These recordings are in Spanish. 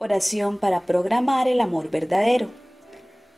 Oración para programar el amor verdadero.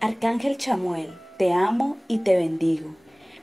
Arcángel Chamuel, te amo y te bendigo.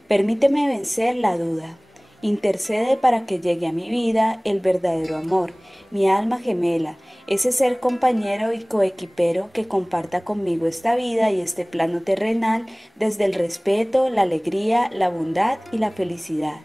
Permíteme vencer la duda. Intercede para que llegue a mi vida el verdadero amor, mi alma gemela, ese ser compañero y coequipero que comparta conmigo esta vida y este plano terrenal desde el respeto, la alegría, la bondad y la felicidad.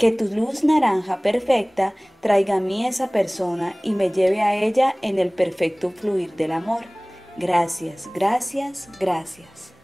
Que tu luz naranja perfecta traiga a mí esa persona y me lleve a ella en el perfecto fluir del amor. Gracias, gracias, gracias.